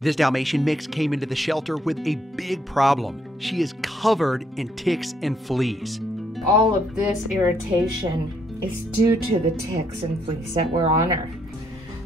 This Dalmatian mix came into the shelter with a big problem. She is covered in ticks and fleas. All of this irritation is due to the ticks and fleas that were on her.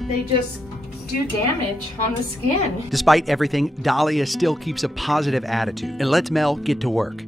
They just do damage on the skin. Despite everything, Dahlia still keeps a positive attitude and lets Mel get to work.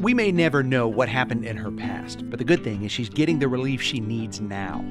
We may never know what happened in her past, but the good thing is she's getting the relief she needs now.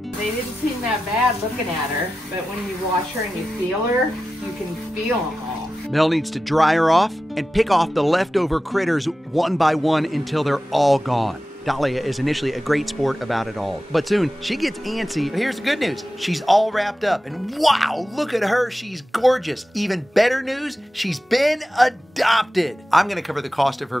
They didn't seem that bad looking at her, but when you wash her and you feel her, you can feel them all. Mel needs to dry her off and pick off the leftover critters one by one until they're all gone. Dahlia is initially a great sport about it all, but soon she gets antsy. Here's the good news she's all wrapped up, and wow, look at her, she's gorgeous. Even better news, she's been adopted. I'm gonna cover the cost of her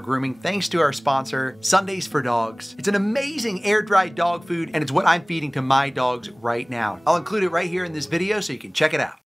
grooming thanks to our sponsor, Sundays for Dogs. It's an amazing air dried dog food, and it's what I'm feeding to my dogs right now. I'll include it right here in this video so you can check it out.